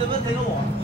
能不能陪个我？